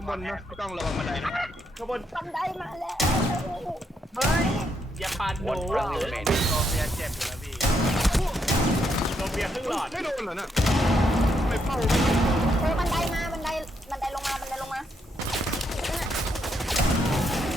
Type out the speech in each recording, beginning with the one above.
ข้างบนนะพี่ต้องระวังบันไดนะขบวนบันไดมาแล้วเฮ้ยอย่าปาดหนู One friendly remaining. โซเฟียเจ็บอยู่นะพี่โซเฟียครึ่งหลอดไม่โดนเหรอน่ะไม่เป้าไม่โดนเออบันไดมาบันไดบันไดลงมาบันไดลงมา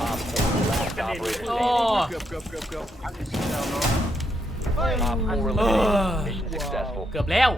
Op 4, last operator โอ้ standing. เกือบเกือบเกือบเกือบ Op 4 Ugh. eliminated. Mission successful. เกือบแล้ว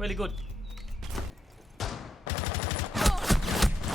very good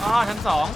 อ๋อชั้นสอง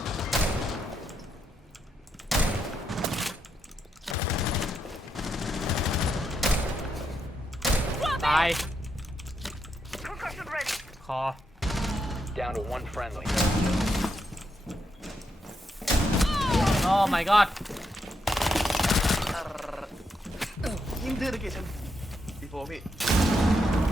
ตาย คอ Down to one friendly. โอ้ my god ยิงดื้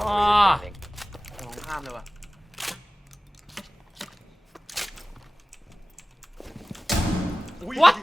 Operator standing. มองข้ามเลยว่ะอุ้ย What?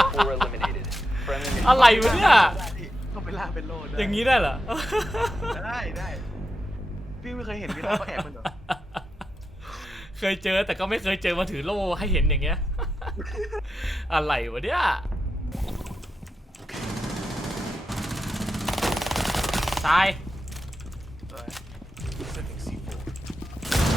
Op 4 eliminated. Friendly mission อะไรวะเนี่ย ต้องไปล่าเป็นโลดได้อย่างนี้ได้เหรอ ได้ได้ พี่ไม่เคยเห็นพี่ล่าเขาแอบมันเหรอเคยเจอแต่ก็ไม่เคยเจอมาถือโล่ให้เห็นอย่างเงี้ย อะไรวะเนี่ย ตายเออ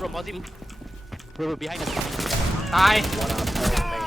รวมออซิมรวม behind us ตาย One op 4 remaining.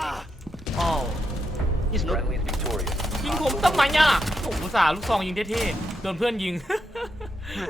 โอ้ is not Friendly is victorious. ยิงผมทำไมอะผมอุตส่าห์ลูกซองยิงเท่ๆ โดนเพื่อนยิง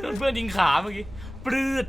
โดนเพื่อนยิงขาเมื่อกี้ ปลืด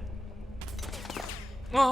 อ้อ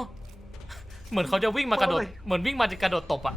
เหมือนเขาจะวิ่งมากระโดด เหมือนวิ่งมาจะกระโดดตบอะ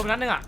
นไปนัดหนึงอะ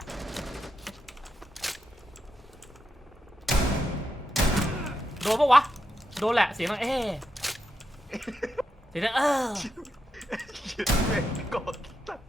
โดนปะวะโดนแหละเสียงดังเอ๊ะเสียงดังเออโกรธสัตว์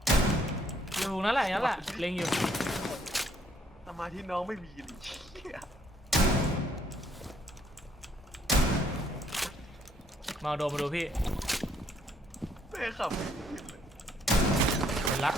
อยู่นั่นแหละนั่นแหละเล็งอยู่สมาธิน้องไม่มีเลยเหี้ยมาเอาโดนมาดูพี่แม่ขับเห็นละ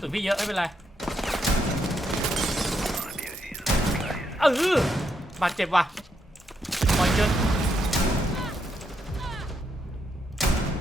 ถึงพี่เยอะไม่เป็นไร เออบาดเจ็บว่ะปล่อยเจน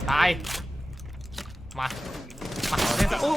ตาย มา มาขอเล่นสักโอ้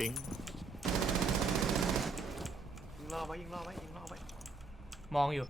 ปิงยิงล่อไว้ยิงล่อไว้ยิงล่อไว้มองอยู่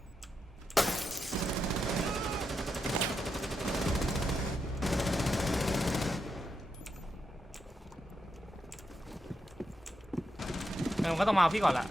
มันก็ต้องมาเอาพี่ก่อนละ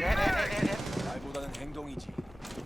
แอ๊ะแอ๊ะแอ๊ะแอ๊ะแอ๊ะ 말보다는 행동이지.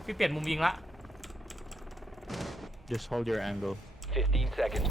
พี่เปลี่ยนมุมยิงละ just hold your angle 15 seconds.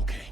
오케이.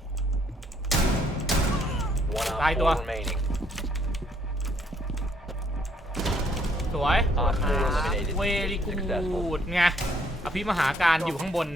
One op Ai 4 tua. remaining. สวย Op 4 eliminated. เวลิ Mission กู successful. ดไงอภิมหาการอยู่ข้างบน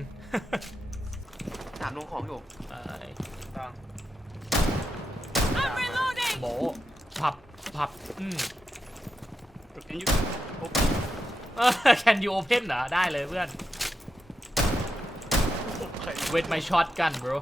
ถามลงของอยู่ เอ้ย ตัง โบะผับ ผับอืม can you เออ can you open เหรอ ได้เลยเพื่อนใคร with my shotgun bro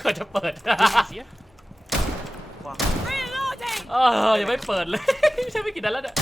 เขาจะเปิด here วางเออยังไม่เปิดเลย ใช่ไม่กี่นัดแล้วเนี่ย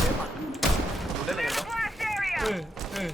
ดูได้เลยเนาะเออเออ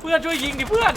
เพื่อนช่วยยิงดิเพื่อน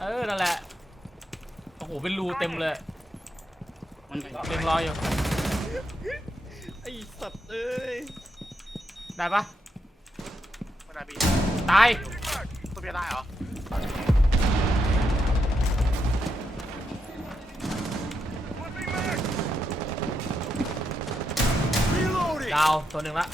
เออ นั่นแหละ โอ้โหเป็นรูเต็มเลยมันเล็งรออยู่ไอสัตว์เอ้ยได้ปะมานาบีตายตัวเพียได้เหรอดาวตัวหนึ่งละ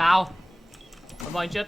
ดาวบอลบอลชิด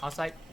เอาไซด์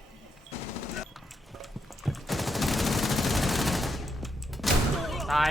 ตาย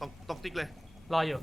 ต้องต้องติ๊กเลย รออยู่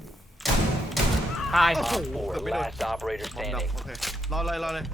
ตายโอ้โห Op เกือบ4ไม่โดน last operator มองดับ standing. โอเค รอเลยรอเลย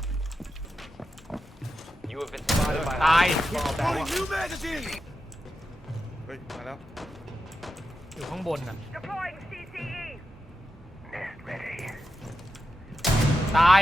You have been spotted by ตาย hostiles. Fall back. New magazine. เฮ้ย มาแล้ว อยู่ข้างบนน่ะตาย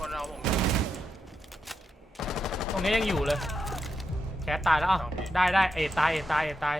คนเราผมต รงนี้ยังอยู่เลย แคสตายแล้วอ้าวได้ได้เอตายเอตายเอตาย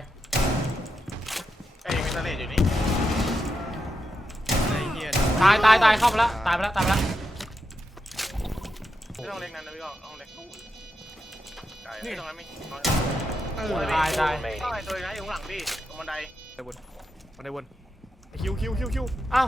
เอ้ยมีทะเลอยู่นี่ไอ้เหี้ยตายตายตายเข้ามาแล้วตายไปแล้วตายไปแล้วไม่ต้องเล็กนั้นนะพี่ก้องต้องเล็กตู้ไก่ไม่ตรงนั้นไม่น้อยตายตาย remaining. ต้องไอ้ตัวนี้อยู่ข้างหลังพี่ตรงบันไดมาในวนคิวคิวคิวคิวอ้าว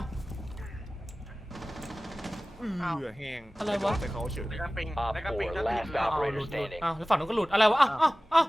เอือแห้งอะไรวะแต่เขาเฉยแล้วก็ปิง Op แล้วก็ปิง 4, ก็ติด last เลยอ้าวห operator ลุดหลุด standing. อ้าวแล้วฝั่งนู้นก็หลุดอะไรวะอ้าวอ้าวอ้าว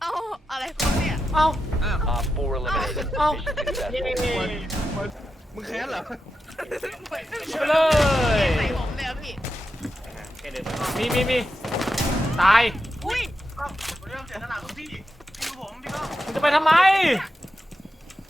เอ้าอะไรคนเนี่ย อ้าว Op 4 eliminated. Oh. Mission successful. มึงแค้นเหรอไปเลย ใส่ผมเลยอะพี่ มีมีมีตาย อุ้ยก็เรื่องเสียสละทุกพี่พี่ดูผมพี่ก้องมึงจะไปทำไม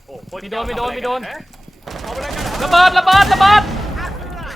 โอ้โหมีโดนมีโดนมีโดนระเบิดระเบิดระเบิด ก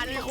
ารเล่น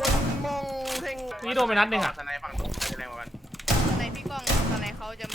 มองเท่ง นี่โดนไปนัดหนึ่งอ่ะ สไนฝั่งนู้นใครจะแรงกว่ากัน ในพี่ก้องตอนไหนเขาจะ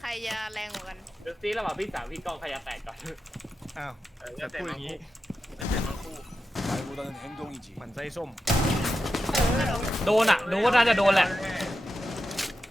ใครจะแรงกว่ากัน เดี๋ยวซีระหว่างพี่สาวพี่กล้องใครจะแตกก่อน อ้าว เออ อย่าพูดอย่างนี้ นี้เสร็จทั้งคู่ 말보다는 행동이지. มันไส้ส้ม โดนอ่ะโดนน่าจะโดนแหละ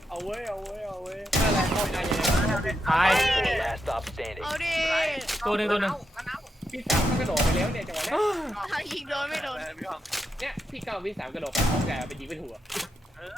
เอาเว้ยเอาเว้ยเอาเว้ยอะไรเข้าใจยังไง ตาย 4 last stop standing. เอาดิ ตัวหนึ่งตัวหนึ่ง พี่สาวมันกระโดดไปแล้วเนี่ยจังหวะเนี้ยถ้ายิงโดนไม่โดนพี่ก้องเนี่ยพี่ก้าวพี่สาวกระโดดไปพร้อมกันไปยิงไปถั่วเออ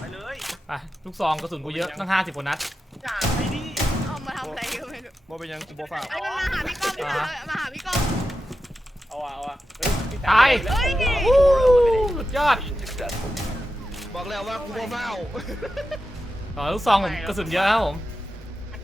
ไปเลยไปลูกซองกระสุนกูเยอะตั้งห้าสิบกว่านัด จ่าไปดิเอามาทำอะไรก็ไม่รู้โมเป็นยังกูโบฟ้าไอ้ยมันมาหาพี่ก้องพี่ก้องมาหาพี่ก้องเอาอะเอาอะเฮ้ยพี่สาวตาย เฮ้ยวู้สุดยอด Mission successful. บอกแล้วว่ากูโบฟ้าอ๋อลูกซองผมกระสุนเยอะครับผม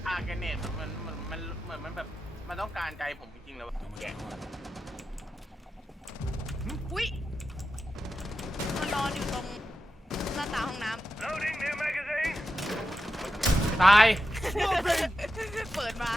อาร์แกเนตมันมันมันเหมือนมันแบบ มันต้องการใจผมจริงๆเลยว่ะแกะอุ้ยมันนอนอยู่ตรงหน้าต่างห้องน้ตายำเปิดมา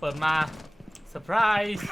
เปิดมาเซอร์ไพรส์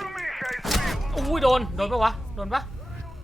อุ้ยโดน โดนปะวะ โดนปะ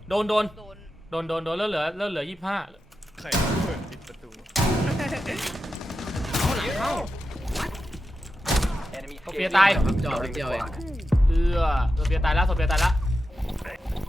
โดนโดนโดน โดน โดน โดนแล้วเหลือแล้วเหลือยี่ห้าใคร โซเฟียตาย จอดเดียวเองเอือโซเฟียตายแล้วโซเฟียตายแล้ว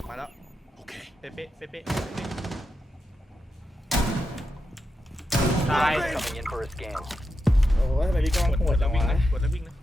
มาแล้วโอเคเป๊ะเป๊ะตายโอ้ยไม่ดีก้องกดโหดแล้ววิ่งนะนะดแล้ววิ่งนะ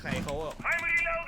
ใครเขา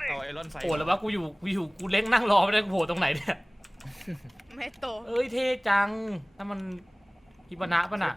เอาไอรอนใส่โหดแล้ววะกูอยู่กูอยู่กูเล้งนั่งรอไม่ได้กูโผล่ตรงไหนเนี่ย ไม่โต เอ้ยเท่จังถ้ามันอิบานะป่ะน่ะ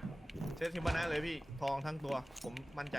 เซตทิมบานะเลยพี่ ทองทั้งตัว ผมมั่นใจ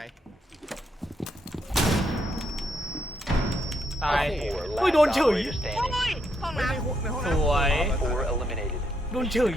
ตาย Four อุ้ย last โดนเฉย operator standing. โอ้ยห้องน้ในห้องสน้ำวย Four eliminated. โดนเฉย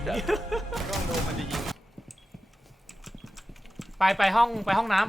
กล้องโดนมันจะยิงไปไปห้องไปห้องน้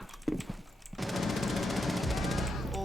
โอ้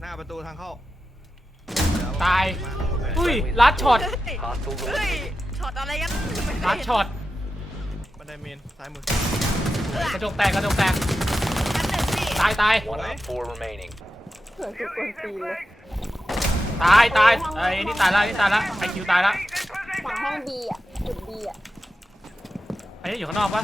หน้าประตูทางเข้าำตาย อุ้ยลัดช็อตำเฮ้ย Hostile เฮ้ย eliminated. ช็อตอะไรกันไม่เคลัยดเห็นช็อตบันได เมนซ้ายมือ กระจกแตกกระจกแตกชั้นหนึ่งพี่ตายตาย One op four remaining. ตายตายไอ้นี่ตายละนี่ตายละไอคิวตายละฝั่งห้องบีอะจุดบีอะไอ้นี่อยู่ข้างนอกปะ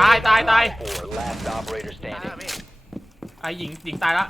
ตายตายตาย Four last operator อ่า standing. พี่ไอ้หญิงหญิงตายละ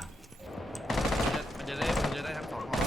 มันจะได้มันจะได้ทั้งสองห้อง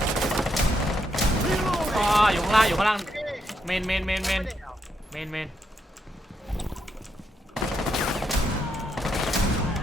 อ๋ออยู่ข้างล่างอยู่ข้างล่างเมนเมนเมนเมนเมนเมน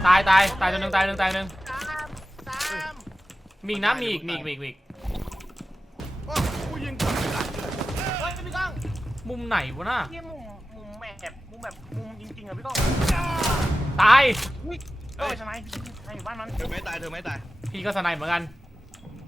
ตายตายตายตัวหนึ่งตายตัวหนึ่งตายตัวหนึ่งตามตามมีอีกนะมีอีกมีอีกมีอีกมีอีกโอ้กูยิงกลับไม่ได้เฮ้ยพี่ก้องมุมไหนวะน่ะที่มุมมุมแบบมุมแบบมุมจริงๆอะพี่ก้องตายเออชนะชนะอยู่บ้านมันเธอไม่ตายเธอไม่ตายพี่ก็สไนด์เหมือนกัน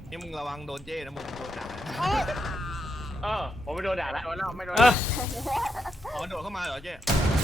นี่มึงระวังโดนเจ้นะมึงโดนด่าเออผมไปโดนด่าไม่แล้วโดนแล้วไม่โดนเอออ๋อโดดเข้ามาเหรอเจ้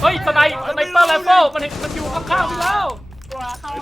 เฮ้ยสไนด์สไนเปอร์ไรเฟิลมันเห็นมันอยู่ข้างๆพี่แล้ว ตัวเข้า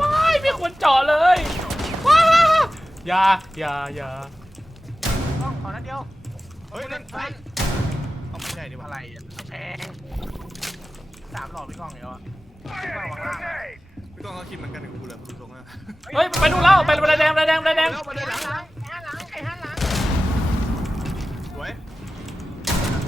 ว้ายไม่ควรเจาะเลยว้ายอย่าอย่าอย่าก้องขอนัดเดียว เฮ้ย นั่นเฮ้ยเอาไม่ใช่ดิวะอะไรอะแพงสามหลอกพี่ก้องเหรอพี่ก้องวางล่างอะพี่ก้องเขาคิดเหมือนกันกับกูเลยดูตรงนั้นเฮ้ยไปดูแล้วไปดูอะไรแดงอะไรแดงอะไรแดงแล้วมาได้หลังล้างห้าล้างไอ้ห้าล้างสวย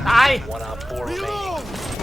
ตาย One op four remaining.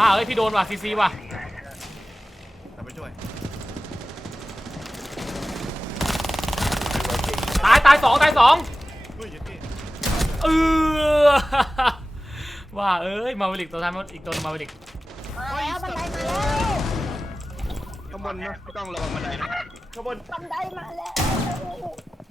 บ้าเอ้ยพี่โดนว่ะซีซีว่ะแต่ไปช่วย ตายตายสองตายสองเฮ้ยเยัดพี่เออ ว่าเอ้ยมาเวลิกตัวท้ายมันอีกตัวมาเวลิกมาแล้วบันไดมาแล้วข้างบนนะพี่ต้องระวังบันไดนะข้างบนบันไดมาแล้ว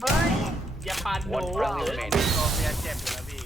เฮ้ยอย่าปานโด One friendly remaining. โซเฟียเจ็บอยู่นะพี่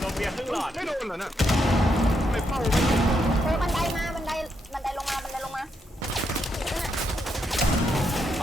โดนเบียร์ครึ่งหลอด ไม่โดนเหรอน่ะไม่ เป้าไม่โดนเออบันไดมาบันไดบันไดลงมาบันไดลงมา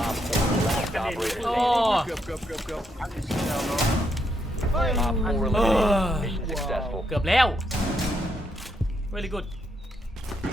Op 4, last operator โอ้ standing. เกือบเกือบเกือบเกือบ Op 4 eliminated. Mission successful. เกือบแล้วเวลิกุด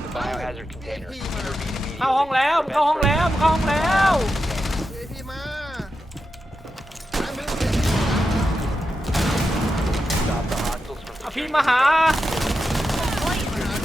The biohazard container. Intervene เข้าห้องแล้วมึงเข้าห้องแล้วมึงเข้าห้องแล้วเฮ้ยพี่มา Stop the hostiles from เอาพี่มาหา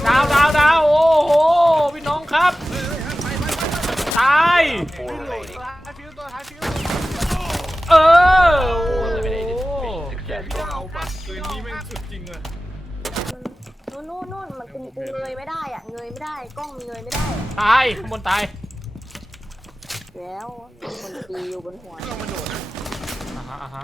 ดาวดาวดาวโอ้โหพี่น้องครับตาย4 remaining. ตัวท้ายฟิวตัวท้ายฟิวเออ4 eliminated. โอ้ Mission successful. เอาปะปืนนี้แม่งสุดจริงเลยนู่นนู่นนู่นมันกูกูเงยไม่ได้อะเงยไม่ได้กล้องมันเงยไม่ได้อะตายข้างบนตายแล้วมีคนตีอยู่บนหัวลองมาโดดนะอ่าฮะอ่าฮะ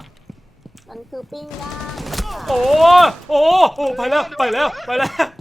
มันคือปิ้งย่างโอ้โอ้โอ้ไปแล้วไปแล้วไปแล้วอยู่ใน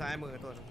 ซ้ายมือตัวนึง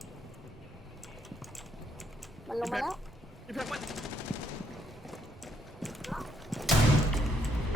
มันลงมาแล้วพี่แพ็คมัน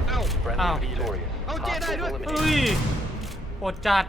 เอ้า Friendly victorious. Oh, Jedi, Hostiles look. เฮ้ eliminated. ยโหดจัด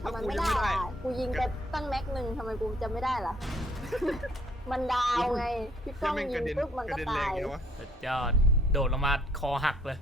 แล้วมันกูไม่ยังได้ไม่ได้อะกูยิงไปตั้งแม็กหนึ่งทำไมกูจะไม่ได้ล่ะ มันดาวไงพี่ก้ยัองงแม่งยิกระงเด็นปุ๊บมันกก็ระเด็นแรตางยอย่างวะสุดยอด โดดลงมาคอหักเลย